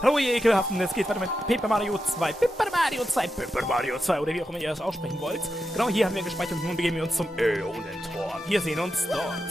Hallo ihr Ekelhaften, es geht weiter mit Paper Mario 2, Paper Mario 2, Paper Mario 2 oder wie auch immer ihr das aussprechen wollt. Genau hier haben wir gespeichert und nun begeben wir uns zum Äonentor. Wir sehen uns dort.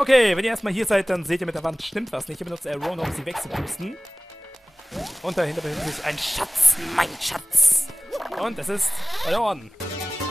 Okay, wenn ihr erstmal hier seid, dann seht ihr mit der Wand stimmt was nicht. Ihr benutzt Aaron, um sie wegzupusten. Und dahinter befindet sich ein Schatz, mein Schatz. Und es ist Orden.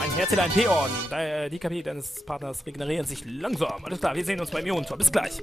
Ein Herzähler, ein P-Orden. Äh, die KP deines Partners regenerieren sich langsam. Alles klar, wir sehen uns beim Ionentor. Bis gleich.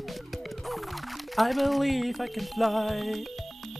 I believe I can fly.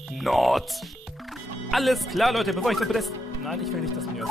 Not. Alles klar, Leute, bevor ich zum Podest... Nein, ich will nicht das Menü.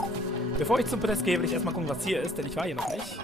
Bevor ich zum Podest gehe, will ich erstmal gucken, was hier ist, denn ich war hier noch nicht.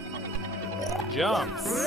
Jumps.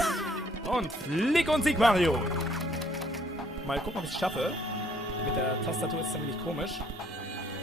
Und Flick und Sieg, Mario. Mal gucken, ob ich es schaffe. Mit der Tastatur ist es nämlich komisch.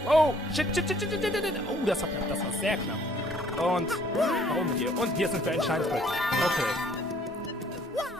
Oh, shit, shit, shit, shit, shit, shit. Oh, das, hat, das war sehr knapp. Und warum hier? Und hier sind wir ein Scheinsbrett. Okay.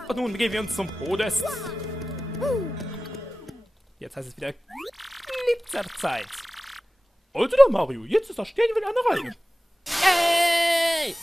Und nun begeben wir uns zum Podest. Jetzt heißt es wieder Glitzerzeit. Also da, Mario, jetzt ist das Stern wieder an der Reihe. Yay!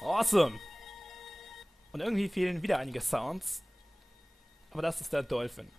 Awesome. Und irgendwie fehlen wieder einige Sounds. Aber das ist der Dolphin.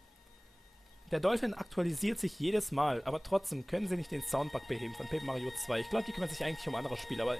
Der Dolphin aktualisiert sich jedes Mal, aber trotzdem können sie nicht den Soundbug beheben von Paper Mario 2. Ich glaube, die kümmern sich eigentlich um andere Spiele, aber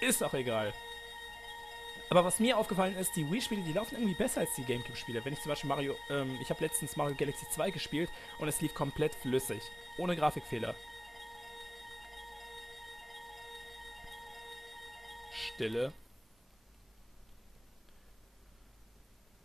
ist auch egal. Aber was mir aufgefallen ist, die Wii-Spiele, die laufen irgendwie besser als die Gamecube-Spiele. Wenn ich zum Beispiel Mario, ähm, ich habe letztens Mario Galaxy 2 gespielt und es lief komplett flüssig. Ohne Grafikfehler. Stille.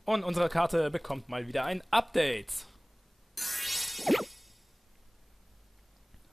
Und unsere Karte bekommt mal wieder ein Update.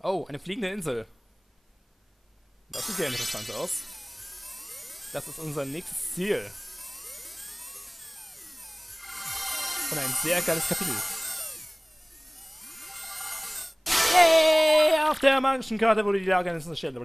Oh, eine fliegende Insel. Das sieht ja interessant aus. Das ist unser nächstes Ziel. Und ein sehr geiles Kapitel. Yay! Auf der manchen Karte wurde die Lage eines Stelle.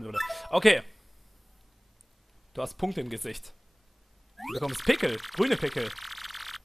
Okay. Du hast Punkte im Gesicht. Du bekommst Pickel. Grüne Pickel.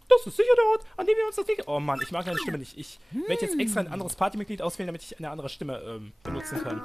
Das ist sicher der Ort, an dem wir uns das Ding... Oh Mann, ich mag deine Stimme nicht. Ich werde jetzt extra ein anderes Partymitglied auswählen, damit ich eine andere Stimme ähm, benutzen kann.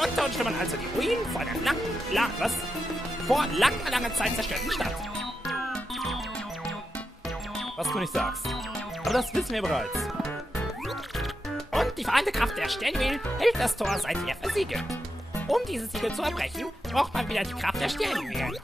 Und dort stimmen also die Ruinen vor einer langen, lang, was? Vor langer, langer Zeit zerstörten Stadt. Was du nicht sagst. Aber das wissen wir bereits. Und die vereinte Kraft der Sternwheel hält das Tor seither versiegelt. Um dieses Siegel zu erbrechen, braucht man wieder die Kraft der Sternwheel.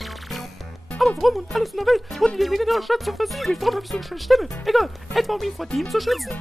Aber warum und alles in der Welt wurde die legendäre Stadt so versiegelt? Warum habe ich so eine schöne Stimme? Egal, etwa um ihn vor Dieben zu schützen?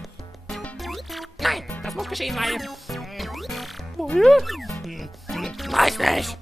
Nein, das muss geschehen, weil... Woher? Weiß nicht.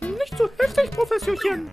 Nicht so heftig, Professorchen.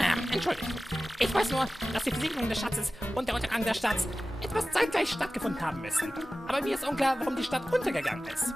Ähm, entschuldigt. Ich weiß nur, dass die Versiegelung des Schatzes und der Untergang der Stadt etwas zeitgleich stattgefunden haben müssen. Aber mir ist unklar, warum die Stadt untergegangen ist.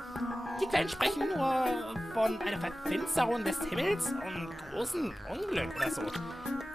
Die Quellen sprechen nur von einer Verfinsterung des Himmels und großen Unglück oder so.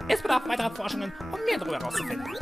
Es bedarf weiterer Forschungen, um mehr darüber herauszufinden.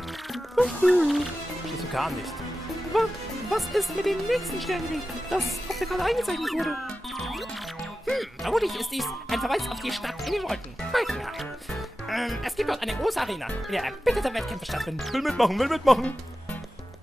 Verstehst du gar nicht. Was ist mit dem nächsten Sternenweg, das auf der Karte eingezeichnet wurde? Hm, vermutlich ist dies ein Verweis auf die Stadt in den Wolken, Falkenheim. Ähm, es gibt dort eine große Arena, in der erbitterte Wettkämpfe stattfinden. Will mitmachen, will mitmachen.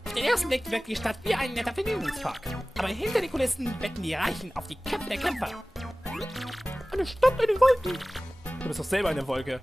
Auf den ersten Blick wirkt die Stadt wie ein netter Vergnügungspark. Aber hinter den Kulissen wetten die Reichen auf die Köpfe der Kämpfer. Eine Stadt in den Wolken. Du bist doch selber eine Wolke.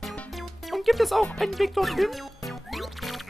Und gibt es auch einen Weg dorthin?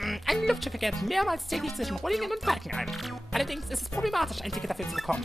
Hm, Ein Luftschiff verkehrt mehrmals täglich zwischen Rollingen und Falkenheim. Allerdings ist es problematisch, ein Ticket dafür zu bekommen.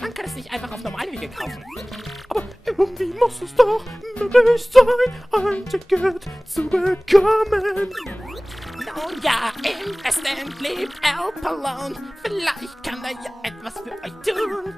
Man kann es nicht einfach auf normale Wege kaufen. Aber irgendwie muss es doch möglich sein, ein Ticket zu bekommen. Nun ja, im Westen lebt El Palone. Vielleicht kann er ja etwas für euch tun.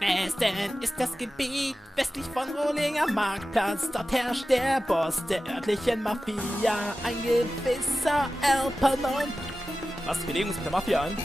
Westen ist das Gebiet westlich von Rohlinger Marktplatz. Dort herrscht der Boss der örtlichen Mafia, ein gewisser El Palone. Was? Wir legen uns mit der Mafia an?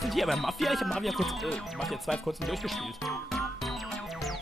Sind hier aber Mafia? Ich habe Mafia kurz, äh, Mafia 2 kurz durchgespielt.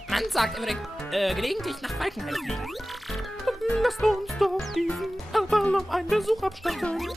Man sagt, er würde äh, gelegentlich nach Falkenheim fliegen. Dann lasst uns doch diesen Albalom einen Besuch abstatten.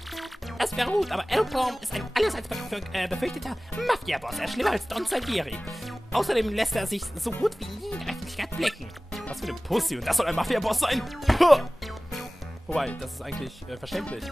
Das wäre gut, aber Elprom ist ein befür äh, befürchteter Mafia-Boss. Er ist schlimmer als Don Salvieri. Außerdem lässt er sich so gut wie nie in der Öffentlichkeit blicken. Was für eine Pussy. Und das soll ein Mafia-Boss sein? Puh. Wobei, das ist eigentlich äh, verständlich.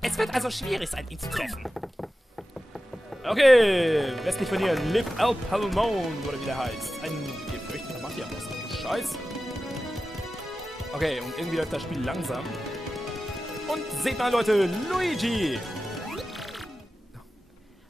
Es wird also schwierig sein, ihn zu treffen. Okay, westlich von hier, Liv Al Palmone, oder wie der heißt. Ein gefürchteter Was macht ihr Boss? Du Scheiß. Okay, und irgendwie läuft das Spiel langsam. Und seht mal, Leute, Luigi!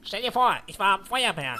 Stell dir vor, ich war am Feuerberg.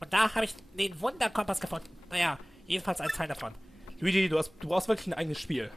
Und da habe ich den Wunderkompass gefunden. Naja, jedenfalls ein Teil davon. Luigi, du, hast, du brauchst wirklich ein eigenes Spiel.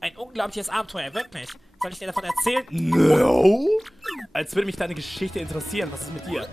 Ein unglaubliches Abenteuer, wirklich. Soll ich dir davon erzählen? No! Als würde mich deine Geschichte interessieren. Was ist mit dir?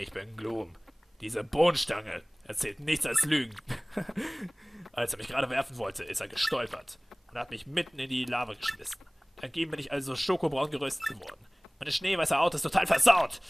Ich bin Gloom. Diese Bohnenstange erzählt nichts als Lügen. als er mich gerade werfen wollte, ist er gestolpert und hat mich mitten in die Lava geschmissen. Dagegen bin ich also schokobraun geröstet geworden. Meine schneeweiße Haut ist total versaut.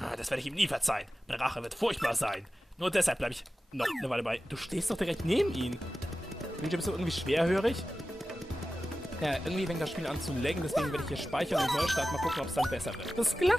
Ah, Das werde ich ihm nie verzeihen. Meine Rache wird furchtbar sein. Nur deshalb bleibe ich noch eine Weile bei. Du stehst doch direkt neben ihm. Luigi, bist du irgendwie schwerhörig? Ja, irgendwie fängt das Spiel an zu laggen, deswegen werde ich hier speichern und neu starten. Mal gucken, ob es dann besser wird. Bis gleich!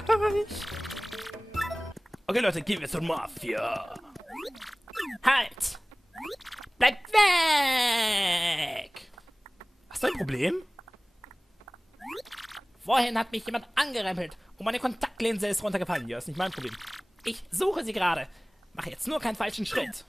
Okay, Leute, gehen wir zur Mafia. Halt! Bleib weg! Hast du ein Problem? Vorhin hat mich jemand angerempelt und meine Kontaktlinse ist runtergefallen. Ja, ist nicht mein Problem. Ich suche sie gerade. Mach jetzt nur keinen falschen Schritt.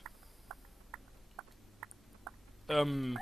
Ähm,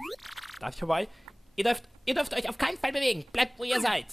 darf ich vorbei? Ihr dürft, ihr dürft euch auf keinen Fall bewegen. Bleibt, wo ihr seid.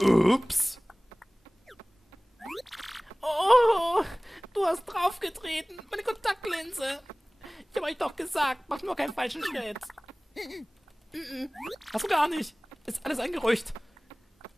Ups! Oh, du hast draufgetreten. Meine Kontaktlinse. Ich habe euch doch gesagt, macht nur keinen falschen Schritt. Hast du gar nicht. Ist alles ein Gerücht.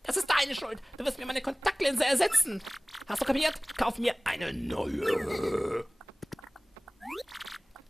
Das ist deine Schuld. Du wirst mir meine Kontaktlinse ersetzen. Hast du kapiert? Kauf mir eine neue.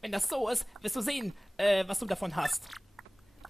Wenn das so ist, wirst du sehen, äh, was du davon hast.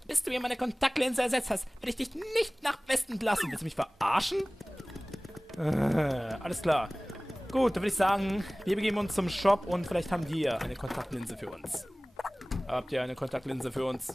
Bis du mir meine Kontaktlinse ersetzt hast, werde ich dich nicht nach Westen lassen. Willst du mich verarschen? Äh, alles klar. Gut, dann würde ich sagen, wir begeben uns zum Shop und vielleicht haben ja eine Kontaktlinse für uns. Habt ihr eine Kontaktlinse für uns?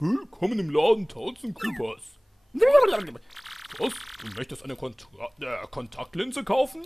Willkommen im Laden Townsend Coopers. Was? Du möchtest eine Kontra äh, Kontaktlinse kaufen?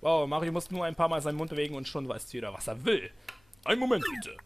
Wow, Mario muss nur ein paar Mal seinen Mund bewegen und schon weiß jeder, was er will. Einen Moment bitte.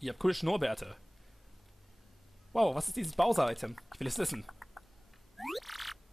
Ihr habt coole Schnurrbärte. Wow, was ist dieses Bowser-Item? Ich will es wissen.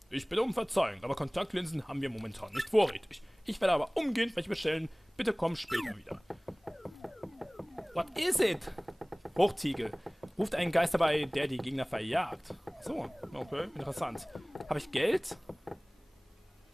Ich bitte um Verzeihung, aber Kontaktlinsen haben wir momentan nicht vorrätig. Ich werde aber umgehend welche bestellen. Bitte komm später wieder. What is it? Hochtiegel. Ruft einen Geist dabei, der die Gegner verjagt. So, okay, interessant. Habe ich Geld?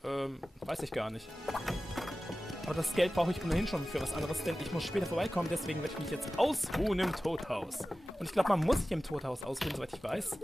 Ähm, weiß ich gar nicht. Aber das Geld brauche ich ohnehin schon für was anderes, denn ich muss später vorbeikommen, deswegen werde ich mich jetzt ausruhen im Todhaus. Und ich glaube, man muss sich im Todhaus ausruhen, soweit ich weiß.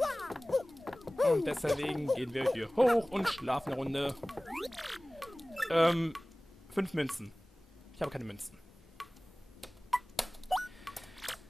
Und deswegen gehen wir hier hoch und schlafen eine Runde. Ähm, fünf Münzen. Ich habe keine Münzen.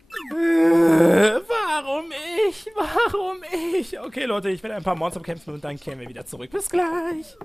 Äh, warum ich? Warum ich? Okay, Leute, ich werde ein paar Monster bekämpfen und dann kehren wir wieder zurück. Bis gleich.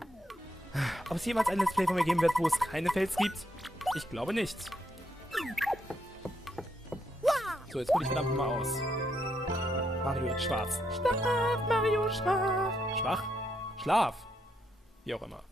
Ob es jemals ein Let's Play von mir geben wird, wo es keine Fails gibt? Ich glaube nicht. So, jetzt hol ich verdammt mal aus. Mario wird schwarz. Schlaf, Mario, schlaf. Schwach? Schlaf. Wie auch immer.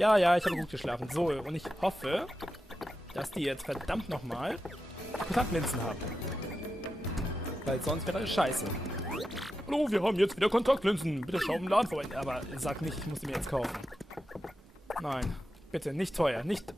Ja, ja, ich habe gut geschlafen. So, und ich hoffe, dass die jetzt verdammt nochmal Kontaktlinsen haben. Weil sonst wäre es scheiße. Hallo, wir haben jetzt wieder Kontaktlinsen. Bitte schau im Laden vorbei. Aber sag nicht, ich muss die mir jetzt kaufen. Nein. Bitte, nicht teuer. Nicht...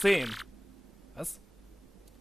Zehn. Was?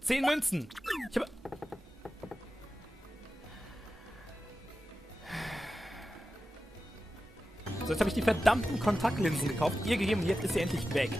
Zehn Münzen. Ich habe... So, jetzt habe ich die verdammten Kontaktlinsen gekauft, ihr gegeben und jetzt ist sie endlich weg.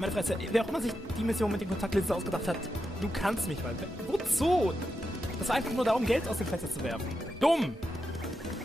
Meine Fresse, wer auch immer sich die Mission mit den Kontaktlinsen ausgedacht hat, du kannst mich mal. Wozu? Das war einfach nur darum, Geld aus dem Fenster zu werfen. Dumm!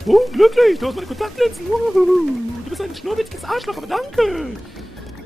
Oh, glücklich, du hast meine Kontaktlinsen. Du bist ein schnurrbärtiges Arschloch, aber danke.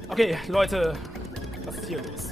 Okay, Leute, was ist hier los?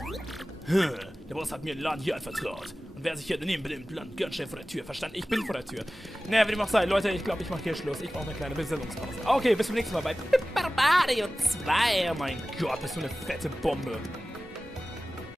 Der Boss hat mir den Laden hier anvertraut. Wer sich hier daneben benimmt, landet ganz schnell vor der Tür. Verstanden? Ich bin vor der Tür. Naja, wie dem auch sei. Leute, ich glaube, ich mache hier Schluss. Ich brauche eine kleine Besinnungspause. Okay, bis zum nächsten Mal bei Paper Mario 2. Oh mein Gott, bist du eine fette Bombe.